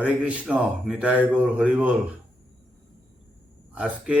হরে কৃষ্ণ, নিতাই গৌর হরিবল আজকে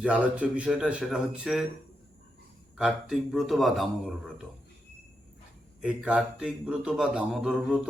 যে আলোচ্য বিষয়টা, সেটা হচ্ছে কার্তিক ব্রত বা দামোদর ব্রত। এই কার্তিক ব্রত বা দামোদর ব্রত,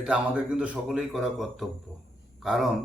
এটা আমাদের কিন্তু সকলেই করা কর্তব্য। কারণ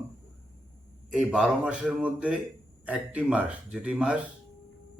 এই বারো মাসের মধ্যে একটি মাস, যেটি মাস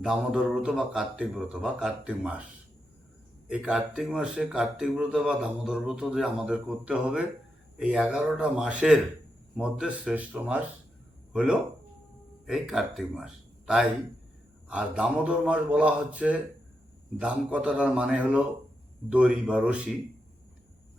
দামোদর ব্রত বা কার্তিক ব্রত বা কার্তিক মাস। এই কার্তিক মাসে কার্তিক ব্রত বা দামোদর ব্রত যে আমাদের করতে হবে, এই এগারোটা মাসের মধ্যে শ্রেষ্ঠ মাস হলো এই কার্তিক মাস। তাই আর দামোদর মাস বলা হচ্ছে, দাম কথাটার মানে হলো দড়ি বা রশি।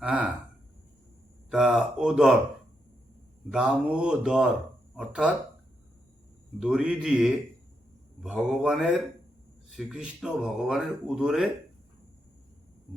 হ্যাঁ তা ও দর, দাম ও দর, অর্থাৎ দড়ি দিয়ে ভগবানের, শ্রীকৃষ্ণ ভগবানের উদরে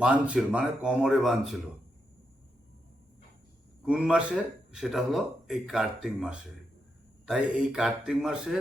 বাঁধছিল মানে কোমরে বাঁধছিল কোন মাসে? সেটা হলো এই কার্তিক মাসে। তাই এই কার্তিক মাসে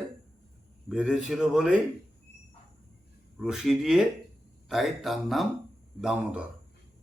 বেঁধেছিল বলেই রশি দিয়ে তাই তার নাম দামোদর।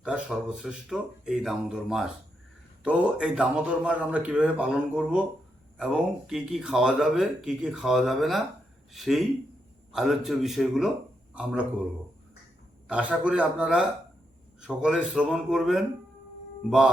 তার সর্বশ্রেষ্ঠ এই দামোদর মাস। তো এই দামোদর মাস আমরা কীভাবে পালন করব এবং কি কি খাওয়া যাবে, কি কি খাওয়া যাবে না, সেই আলোচ্য বিষয়গুলো আমরা করব। আশা করি আপনারা সকলে শ্রবণ করবেন বা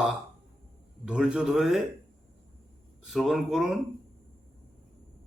ধৈর্য ধরে শ্রবণ করুন।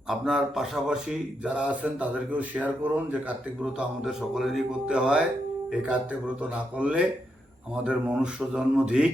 আপনার পাশাপাশি যারা আছেন তাদেরকেও শেয়ার করুন যে কার্তিক ব্রত আমাদের সকলেরই করতে হয়। এই কার্তিক ব্রত না করলে আমাদের মনুষ্য জন্ম ধিক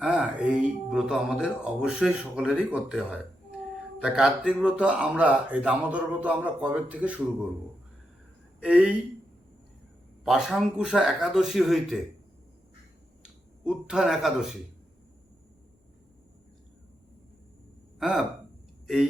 হ্যাঁ এই ব্রত আমাদের অবশ্যই সকলেরই করতে হয়। তা কার্তিক ব্রত আমরা, এই দামোদর ব্রত আমরা কবে থেকে শুরু করব? এই পাশাঙ্কুশা একাদশী হইতে উত্থান একাদশী। হ্যাঁ এই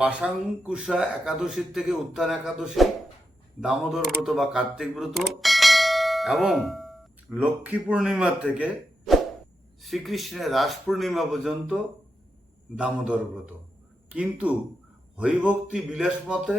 পাশাঙ্কুশা একাদশীর থেকে উত্থান একাদশী, দামোদর ব্রত বা কার্তিক ব্রত এবং লক্ষ্মী পূর্ণিমার থেকে শ্রীকৃষ্ণের রাস পূর্ণিমা পর্যন্ত দামোদর ব্রত। কিন্তু হরিভক্তি বিলাস মতে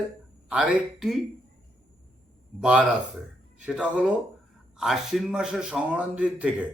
আরেকটি বার আছে, সেটা হলো আশ্বিন মাসের সংক্রান্তির থেকে।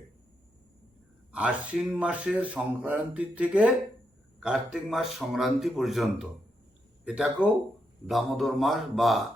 আশ্বিন মাসের সংক্রান্তির থেকে কার্তিক মাস সংক্রান্তি পর্যন্ত। এটাকেও দামোদর মাস বা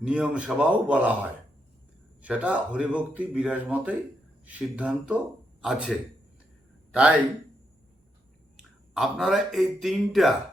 নিয়ম সভাও বলা হয়। সেটা হরিভক্তি বিরাজ মতেই সিদ্ধান্ত আছে। তাই আপনারা এই তিনটা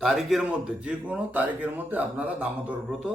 তারিখের মধ্যে, যে কোনো তারিখের মধ্যে আপনারা দামোদর ব্রত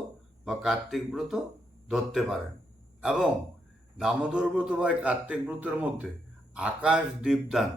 বা কার্তিক ব্রত ধরতে পারেন। এবং দামোদর ব্রত বা কার্তিক ব্রতের মধ্যে আকাশ দীপদান।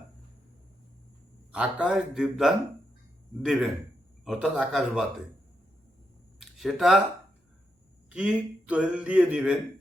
আকাশ দীপদান দিবেন, অর্থাৎ আকাশ বাতে সেটা কি তৈল দিয়ে দিবেন,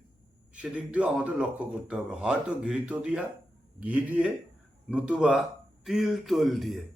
সেদিক দিয়েও আমাদের লক্ষ্য করতে হবে। হয়তো ঘৃত দিয়া, ঘি দিয়ে, নতুবা তিল তৈল দিয়ে।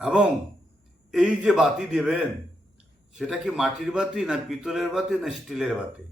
এবং এই যে বাতি দেবেন, সেটা কি মাটির বাতি না পিতলের বাতি না স্টিলের বাতি?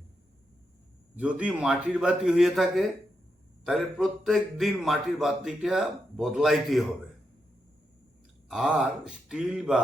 যদি মাটির বাতি হয়ে থাকে তাহলে প্রত্যেক দিন মাটির বাতিটা বদলাইতেই হবে। আর স্টিল বা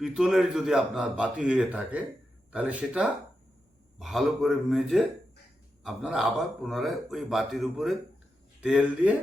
পিতলের যদি আপনার বাতি হয়ে থাকে, তাহলে সেটা ভালো করে মেজে আপনারা আবার পুনরায় ওই বাতির উপরে তেল দিয়ে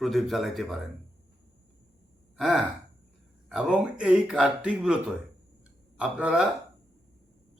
প্রদীপ জ্বালাইতে পারেন। হ্যাঁ? এবং এই কার্তিক ব্রতয় আপনারা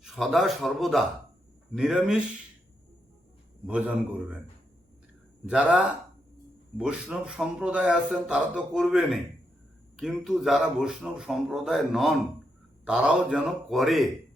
সদা সর্বদা নিরামিষ ভোজন করবেন। যারা বৈষ্ণব সম্প্রদায় আছেন, তারা তো করবেনই। কিন্তু যারা বৈষ্ণব সম্প্রদায় নন, তারাও যেন করে।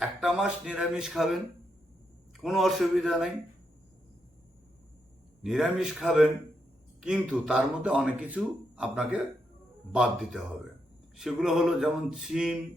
একটা মাস নিরামিষ খাবেন, কোনো অসুবিধা নেই। নিরামিষ খাবেন, কিন্তু তার মধ্যে অনেক কিছু আপনাকে বাদ দিতে হবে। সেগুলো হলো যেমন সিম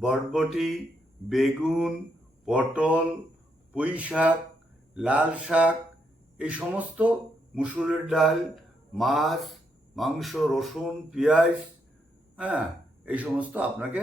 বটবটি, বেগুন, পটল পুঁই শাক লাল শাক, এই সমস্ত মুসুরের ডাল, মাছ, মাংস, রসুন, পেঁয়াজ হ্যাঁ এই সমস্ত আপনাকে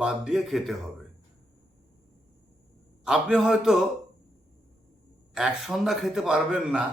বাদ দিয়ে খেতে হবে। আপনি হয়তো এক সন্ধ্যা খেতে পারবেন না,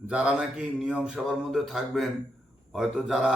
যারা নাকি নিয়ম সেবার মধ্যে থাকবেন, হয়তো যারা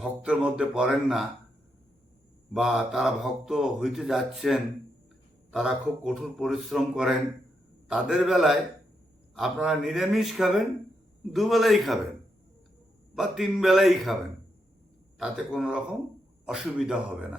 ভক্তের মধ্যে পড়েন না, বা তারা ভক্ত হইতে যাচ্ছেন, তারা খুব কঠোর পরিশ্রম করেন তাদের বেলায় আপনারা নিরামিষ খাবেন, দুবেলাই খাবেন বা তিন বেলাই খাবেন। তাতে কোনো রকম অসুবিধা হবে না।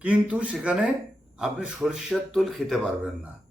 কিন্তু সেখানে আপনি সরিষার তৈল খেতে পারবেন না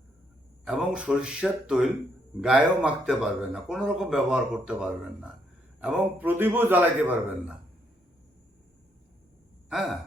এবং সরিষার তৈল গায়েও মাখতে পারবেন না, কোনো রকম ব্যবহার করতে পারবেন না এবং প্রদীপও জ্বালাইতে পারবেন না। হ্যাঁ?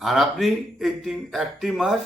আর আপনি এই তিন, একটি মাস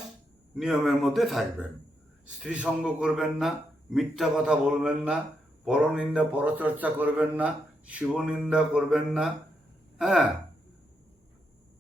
নিয়মের মধ্যে থাকবেন। স্ত্রী সঙ্গ করবেন না, মিথ্যা কথা বলবেন না, পরনিন্দা, পরচর্চা করবেন না, শিবনিন্দা করবেন না হ্যাঁ?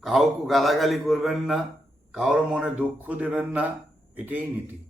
কাউকে গালাগালি করবেন না কারোর মনে দুঃখ দেবেন না, এটাই নীতি।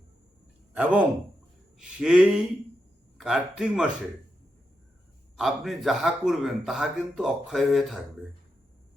এবং সেই কার্তিক মাসে আপনি যাহা করবেন, তাহা কিন্তু অক্ষয় হয়ে থাকবে।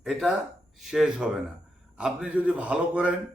এটা শেষ হবে না। আপনি যদি ভালো করেন,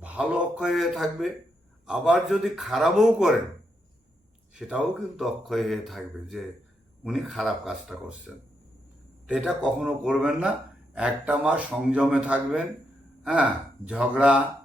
ভালো অক্ষয় হয়ে থাকবে আবার যদি খারাপও করেন, সেটাও কিন্তু অক্ষয় হয়ে থাকবে যে উনি খারাপ কাজটা করছেন। তো এটা কখনো করবেন না। একটা মাস সংযমে থাকবেন হ্যাঁ? ঝগড়া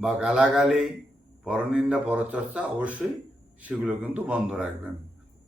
বা গালাগালি, পরনিন্দা, পরচর্চা অবশ্যই সেগুলো কিন্তু বন্ধ রাখবেন।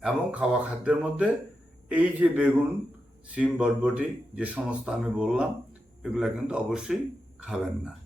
এবং খাওয়া খাদ্যের মধ্যে এই যে বেগুন, সিম, বটবটি, যে সমস্ত আমি বললাম, এগুলো কিন্তু অবশ্যই খাবেন না।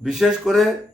বিশেষ করে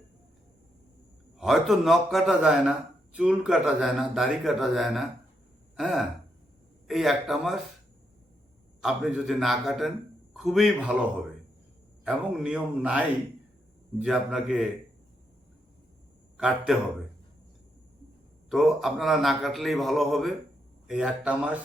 হয়তো নখ কাটা যায় না, চুল কাটা যায় না, দাড়ি কাটা যায় না হ্যাঁ? এই একটা মাস আপনি যদি না কাটেন, খুবই ভালো হবে। এবং নিয়ম নাই যে আপনাকে কাটতে হবে। তো আপনারা না কাটলেই ভালো হবে। এই একটা মাস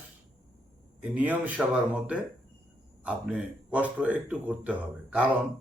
এই নিয়ম সেবার মধ্যে আপনি কষ্ট একটু করতে হবে। কারণ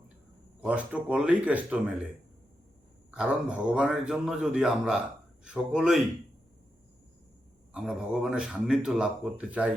কষ্ট করলেই কেষ্ট মেলে। কারণ ভগবানের জন্য যদি আমরা সকলেই আমরা ভগবানের সান্নিধ্য লাভ করতে চাই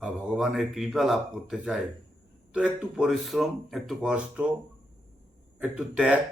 বা ভগবানের কৃপা লাভ করতে চাই, তো একটু পরিশ্রম, একটু কষ্ট, একটু ত্যাগ,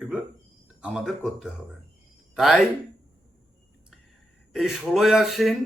এগুলো আমাদের করতে হবে। তাই এই ষোলোই আশ্বিন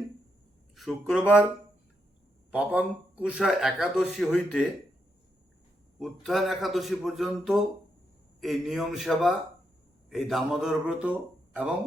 শুক্রবার পাপাঙ্কুশা একাদশী হইতে উত্থান একাদশী পর্যন্ত এই নিয়ম সেবা, এই দামোদর ব্রত এবং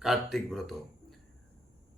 কার্তিক ব্রত।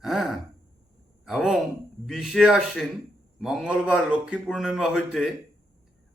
হ্যাঁ? এবং বিশে আসেন মঙ্গলবার লক্ষ্মী পূর্ণিমা হইতে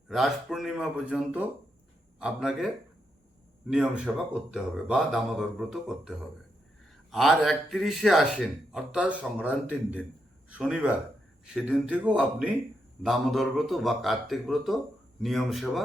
রাস পূর্ণিমা পর্যন্ত আপনাকে নিয়ম সেবা করতে হবে বা দামোদর ব্রত করতে হবে। আর একত্রিশে আসেন অর্থাৎ সংক্রান্তির দিন, শনিবার, সেদিন থেকেও আপনি দামোদর ব্রত বা কার্তিক ব্রত নিয়ম সেবা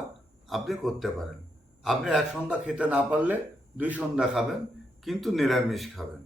আপনি করতে পারেন। আপনি এক সন্ধ্যা খেতে না পারলে দুই সন্ধ্যা খাবেন, কিন্তু নিরামিষ খাবেন।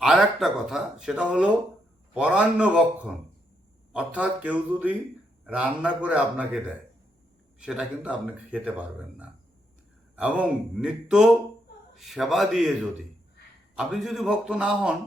আর একটা কথা, সেটা হলো পরান্ন বক্ষণ অর্থাৎ কেউ যদি রান্না করে আপনাকে দেয়, সেটা কিন্তু আপনি খেতে পারবেন না। এবং নিত্য সেবা দিয়ে যদি আপনি যদি ভক্ত না হন,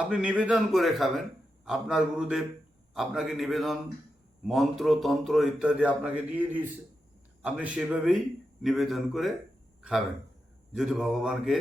আপনি নিবেদন করে খাবেন, আপনার গুরুদেব আপনাকে নিবেদন, মন্ত্র, তন্ত্র ইত্যাদি আপনাকে দিয়ে দিয়েছে। আপনি সেভাবেই নিবেদন করে খাবেন, যদি ভগবানকে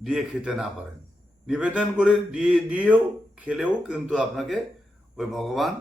দিয়ে খেতে না পারেন। নিবেদন করে দিয়ে, দিয়েও, খেলেও কিন্তু আপনাকে ওই ভগবান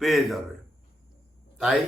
পেয়ে যাবে। তাই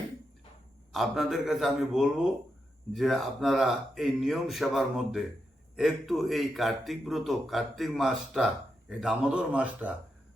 আপনাদের কাছে আমি বলব যে আপনারা এই নিয়ম সেবার মধ্যে একটু এই কার্তিক ব্রত, কার্তিক মাসটা, এই দামোদর মাসটা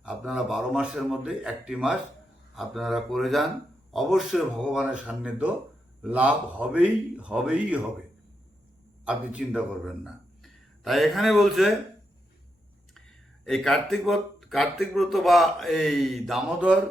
আপনারা বারো মাসের মধ্যে একটি মাস আপনারা করে যান। অবশ্যই ভগবানের সান্নিধ্য লাভ হবেই হবেই হবে। আপনি চিন্তা করবেন না। তাই এখানে বলছে, এই কার্তিক কার্তিক ব্রত বা এই দামোদর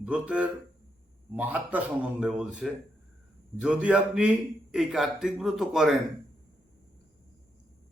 ব্রতের মাহাত্মা সম্বন্ধে বলছে, যদি আপনি এই কার্তিক ব্রত করেন,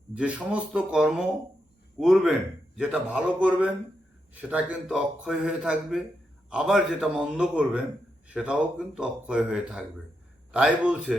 যে সমস্ত কর্ম করবেন, যেটা ভালো করবেন, সেটা কিন্তু অক্ষয় হয়ে থাকবে। আবার যেটা মন্দ করবেন, সেটাও কিন্তু অক্ষয় হয়ে থাকবে। তাই বলছে,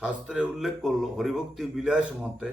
শাস্ত্রে উল্লেখ করল, হরিভক্তি বিলাস মতে,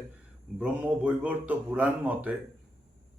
ব্রহ্ম বৈবর্ত পুরাণ মতে,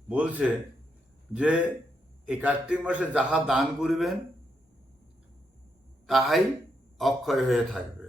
বলছে যে এই কার্তিক মাসে যাহা দান করিবেন, তাহাই অক্ষয় হয়ে থাকবে।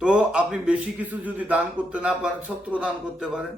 তো আপনি বেশি কিছু যদি দান করতে না পারেন, ছত্র দান করতে পারেন,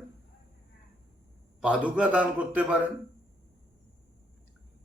পাদুকা দান করতে পারেন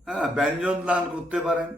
হ্যাঁ ব্যঞ্জন দান করতে পারেন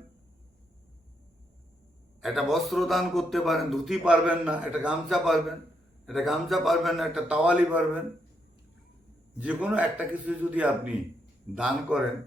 একটা বস্ত্র দান করতে পারেন, ধুতি পারবেন না, একটা গামছা পারবেন, একটা গামছা পারবেন না, একটা তাওয়ালি পারবেন। যে কোনো একটা কিছু যদি আপনি দান করেন,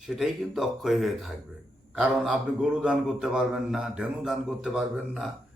সেটাই কিন্তু অক্ষয় হয়ে থাকবে। কারণ আপনি গরু দান করতে পারবেন না ধেনু দান করতে পারবেন না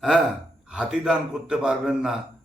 হ্যাঁ হাতি দান করতে পারবেন না,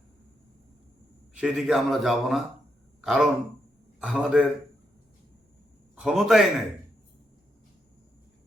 সেদিকে আমরা যাব না। কারণ আমাদের ক্ষমতাই নেই।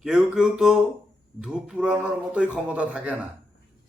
কেউ কেউ তো ধূপ পুরানোর মতোই ক্ষমতা থাকে না।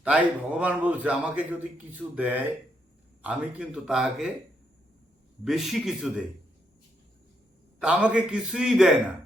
তাই ভগবান বলছে, আমাকে যদি কিছু দেয়, আমি কিন্তু তাহাকে বেশি কিছু দেই। তা আমাকে কিছুই দেয় না।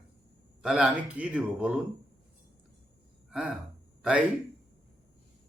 তাহলে আমি কি দেব বলুন? হ্যাঁ তাই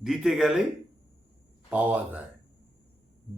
দিতে গেলেই পাওয়া যায়।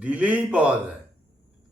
দিলেই পাওয়া যায়।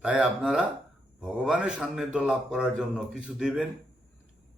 তাই আপনারা ভগবানের সান্নিধ্য লাভ করার জন্য কিছু দিবেন।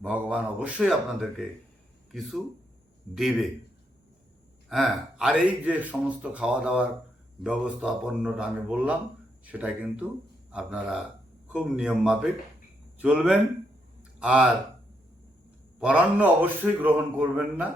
ভগবান অবশ্যই আপনাদেরকে কিছু দেবে। হ্যাঁ আর এই যে সমস্ত খাওয়া দাওয়ার ব্যবস্থাপন্নটা আমি বললাম, সেটা কিন্তু আপনারা খুব নিয়ম মাফিক চলবেন। আর পরান্ন অবশ্যই গ্রহণ করবেন না।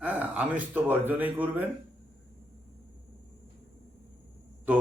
হ্যাঁ আমিষ তো বর্জনই করবেন। তো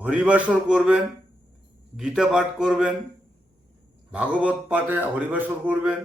হরিবাসর করবেন গীতা পাঠ করবেন, ভাগবত পাঠে হরিবাসর করবেন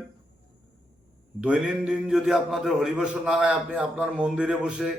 দৈনন্দিন যদি আপনাদের হরিবাসর না হয়, আপনি আপনার মন্দিরে বসে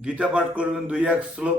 গীতা পাঠ করবেন, দুই এক শ্লোক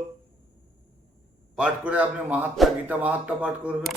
পাঠ করে আপনি মাহাত্মা, গীতা মাহাত্মা পাঠ করবেন,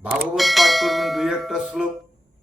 ভাগবত পাঠ করবেন, দুই একটা শ্লোক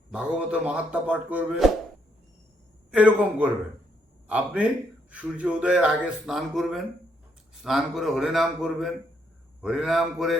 ভাগবতের মাহাত্মা পাঠ করবেন, এরকম করবেন। আপনি সূর্য উদয়ের আগে স্নান করবেন, স্নান করে হরিনাম করবেন, হরিনাম করে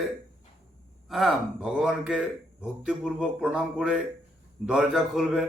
হ্যাঁ ভগবানকে ভক্তিপূর্বক প্রণাম করে দরজা খুলবেন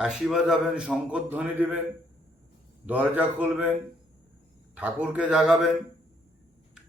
কাশি বাজাবেন শঙ্করধ্বনি দেবেন, দরজা খুলবেন, ঠাকুরকে জাগাবেন,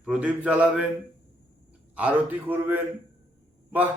প্রদীপ জ্বালাবেন, আরতি করবেন, বাহ!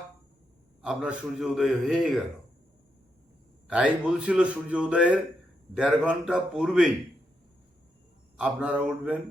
আপনার সূর্য উদয় হয়ে গেল। তাই বলছিল সূর্য উদয়ের দেড় ঘণ্টা পূর্বেই আপনারা উঠবেন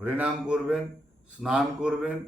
হরিনাম করবেন, স্নান করবেন।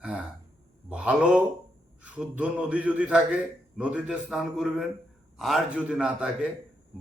হ্যাঁ ভালো শুদ্ধ নদী যদি থাকে, নদীতে স্নান করবেন আর যদি না থাকে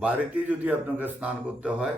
বাড়িতে যদি আপনাকে স্নান করতে হয়,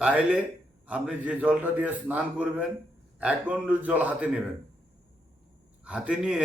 তাইলে আপনি যে জলটা দিয়ে স্নান করবেন, এক গণ্ডুর জল হাতে নেবেন। হাতে নিয়ে,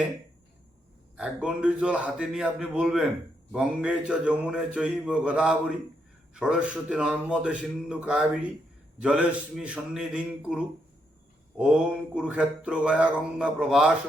এক গণ্ডুর জল হাতে নিয়ে আপনি বলবেন, গঙ্গে চ যমুনে চৈব গোদাবরী, সরস্বতী নর্মদে সিন্ধু কাবেরী জলস্মি সন্নিধিং কুরু। ওম কুরুক্ষেত্র গয়া গঙ্গা প্রভাস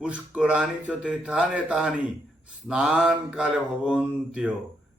পুষ্করাণী চ তীর্থানে তানি। স্নান কালে ভবন্তীয়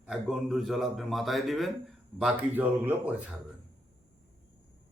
এক গণ্ডুর জল আপনি মাথায় দিবেন, বাকি জলগুলো পরে ছাড়বেন।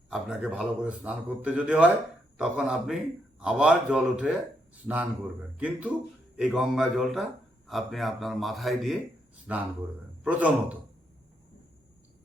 আপনাকে ভালো করে স্নান করতে যদি হয়, তখন আপনি আবার জল উঠে স্নান করবেন। কিন্তু এই গঙ্গা জলটা আপনি আপনার মাথায় দিয়ে স্নান করবেন, প্রথমত।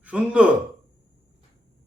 সুন্দর।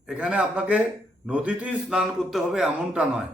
এখানে আপনাকে নদীতেই স্নান করতে হবে এমনটা নয়।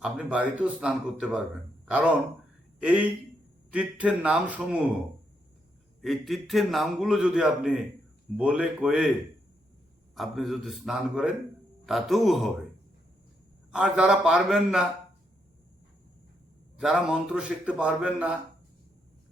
আপনি বাড়িতেও স্নান করতে পারবেন। কারণ এই তীর্থের নাম সমূহ এই তীর্থের নামগুলো যদি আপনি বলে কয়ে আপনি যদি স্নান করেন, তাতেও হবে। আর যারা পারবেন না, যারা মন্ত্র শিখতে পারবেন না,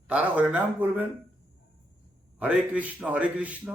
তারা হরিনাম করবেন। হরে কৃষ্ণ হরে কৃষ্ণ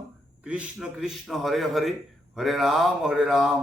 কৃষ্ণ কৃষ্ণ, হরে হরে হরে রাম হরে রাম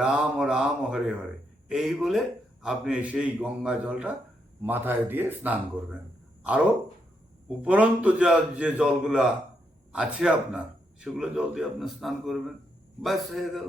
রাম রাম, হরে হরে। এই বলে আপনি সেই গঙ্গা জলটা মাথায় দিয়ে স্নান করবেন। আরও উপরন্ত যা, যে জলগুলা আছে আপনার, সেগুলো জল দিয়ে আপনি স্নান করবেন, ব্যাস, হয়ে গেল।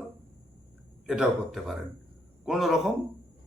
এটাও করতে পারেন। কোনো রকম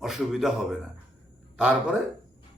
অসুবিধা হবে না। তারপরে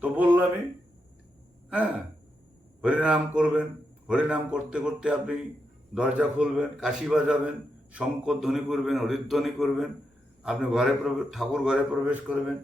তো বললামই হ্যাঁ হরিনাম করবেন। হরিনাম করতে করতে আপনি দরজা খুলবেন, কাশি বাজাবেন, শঙ্কর ধ্বনি করবেন হরিধ্বনি করবেন, আপনি ঘরে প্রবেশ ঠাকুর ঘরে প্রবেশ করবেন।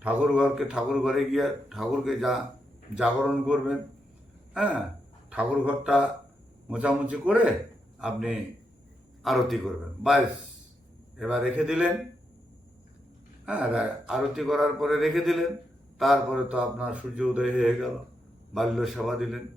ঠাকুর ঘরকে, ঠাকুর ঘরে গিয়ে, ঠাকুরকে যা জাগরণ করবেন হ্যাঁ? ঠাকুর ঘরটা মোচামুচি করে আপনি আরতি করবেন। বাস এবার রেখে দিলেন। হ্যাঁ আরতি করার পরে রেখে দিলেন। তারপরে তো আপনার সূর্য উদয় হয়ে গেল। বাল্য সেবা দিলেন,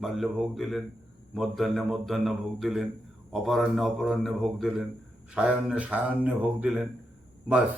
বাল্য ভোগ দিলেন, মধ্যাহ্নে মধ্যাহ্ন ভোগ দিলেন, অপরাহ্নে অপরাহ্নে ভোগ দিলেন, সায়াহ্নে সায়াহ্নে ভোগ দিলেন। বাস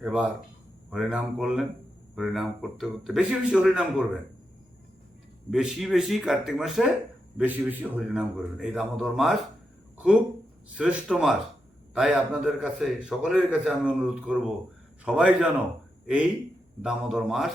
এবার হরিনাম করলেন। হরিনাম করতে করতে বেশি বেশি হরিনাম করবেন। বেশি বেশি কার্তিক মাসে বেশি বেশি হরিনাম করবেন। এই দামোদর মাস খুব শ্রেষ্ঠ মাস। তাই আপনাদের কাছে, সকলের কাছে আমি অনুরোধ করব, সবাই যেন এই দামোদর মাস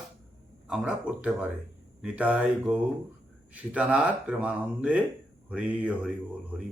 আমরা করতে পারি। নিতাই গৌর, সীতানাথ প্রেমানন্দে হরি হরি বল, হরি